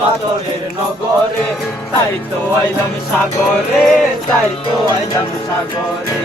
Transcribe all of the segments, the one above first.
পাথরের নগরে, তাই তো আইলাম সাগরে, তাই তো আইলাম সাগরে।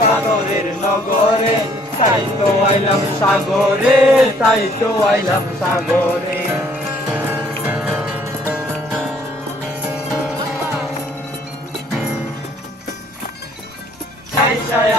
পাথরের নগরে, তাই তো আইলাম সাগরে, তাই তো আইলাম সাগরে।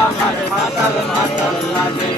আমার মাতাল মাতাল লাগে।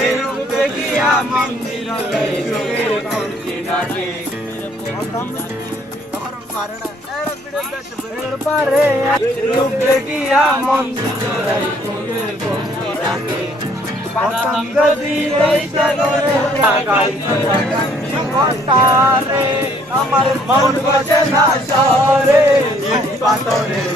এরূপ দেখিয়া মন্দির চোখের কমতি ডাকে পারে রূপ দেখিয়া মন্দির চোখের কমতি ডাকে পতঙ্গ দিলে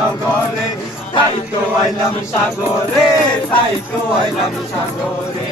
সাগরে তাই তো আইলাম সাগরে তাই তো আইলাম সাগরে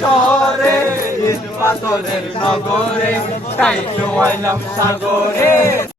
শহরে পাথরের নগরে তাই তো সাগরে।